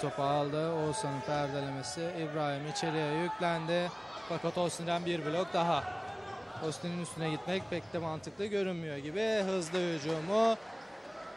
Topu aldı. Oğuzhan'ın perdelemesi. İbrahim içeriye yüklendi. Fakat Ostin'den bir blok daha. Ostin'in üstüne gitmek pek de mantıklı görünmüyor gibi. Hızlı hücumu.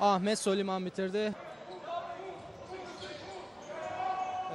Ahmet Soliman bitirdi.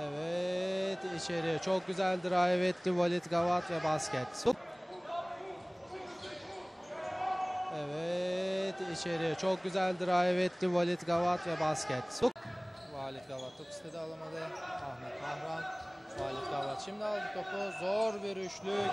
Evet içeriye çok güzel drive etti Valit Gavat ve basket. Evet içeriye çok güzel drive etti Valit Gavat ve basket. Valit Gavat top istedi alamadı. Ahmet Mahran. Valit Gavat şimdi aldı topu. Zor bir üçlük.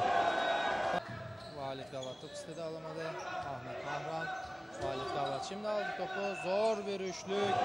Valit Gavat top istedi alamadı. Ahmet Mahran. Valit Gavat şimdi aldı topu. Zor bir üçlük.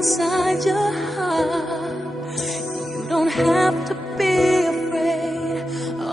Inside your heart. You don't have to be afraid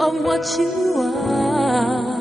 of what you are.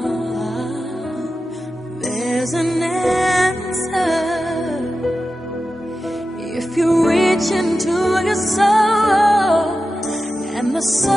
There's an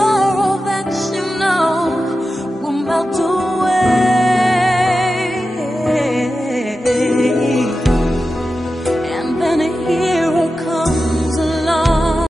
sorrow that you know will melt away.